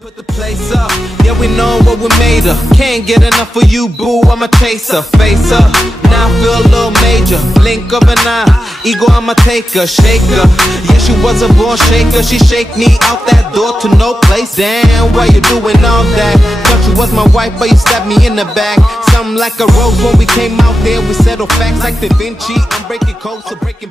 Put the place up, yeah we know what we made of. Can't get enough of you boo, I'm a chaser. Face up, now I feel a little major. Blink of an eye, ego I'm a taker Shaker, yeah she was a born shaker. She shake me out that door to no place. Damn, why you doing all that? Thought you was my wife but you stabbed me in the back. Something like a rose when we came out there. We settle facts like Da Vinci. I'm breaking codes so breaking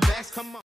backs, come on